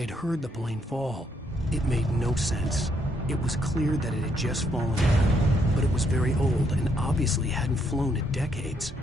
I had heard the plane fall. It made no sense. It was clear that it had just fallen down, but it was very old and obviously hadn't flown in decades.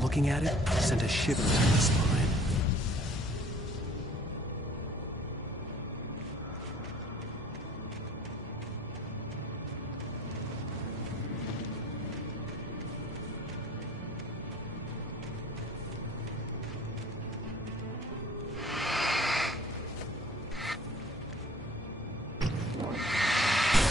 Looking at it sent a shiver down my spine.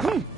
Hmm.